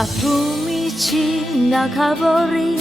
아픔이 지나가버린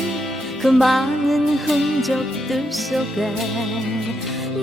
그 많은 흔적들 속에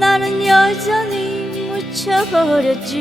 나는 여전히 묻혀버렸지.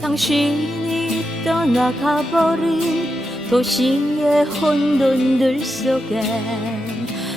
당신이 떠나가버린 도시의 혼돈들 속에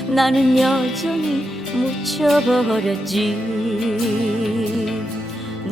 나는 여전히 묻혀버렸지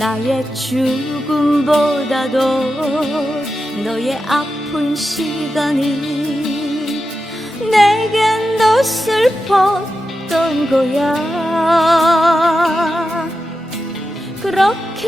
나의 죽음보다도 너의 아픈 시간이 내겐 더 슬펐던 거야. 그렇게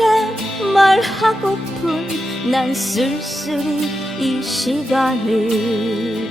말하고픈 난 쓸쓸히 이 시간을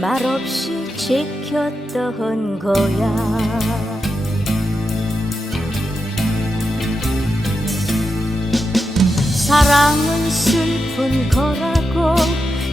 말없이 지켰던 거야 사랑은 슬픈 거라고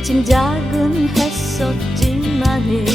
짐작은 했었지만은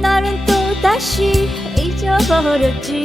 나는 또 다시 잊어버렸지.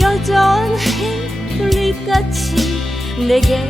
여전히 불빛같이 내게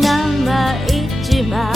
남아있지만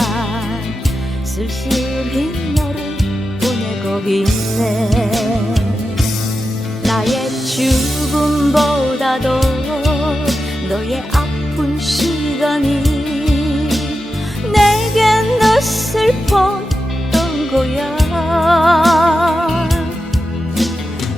쓸쓸히 너를 보내고 있네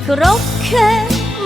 그렇게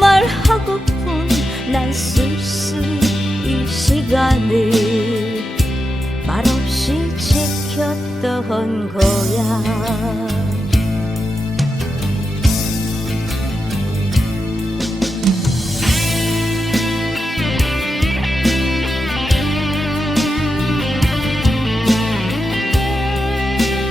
말하고픈 난 쓸쓸히 이 시간을 말없이 지켰던 거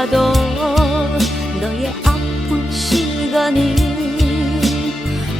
죽음보다도 너의 아픈 시간이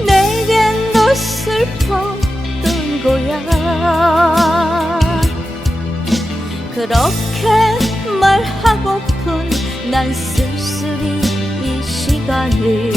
내겐 더 슬펐던 거야. 그렇게 말하고픈 난 쓸쓸히 이 시간을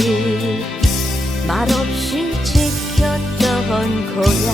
말없이 지켰던 거야.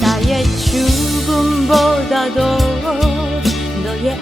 나의 죽음보다도 너의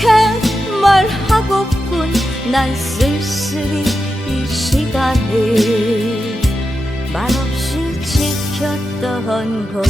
그렇게 말하고픈 난 쓸쓸히 이 시간을 말없이 지켰던 거야.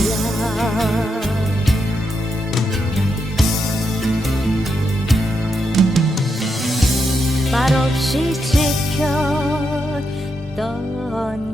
말없이 지켰던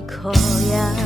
거야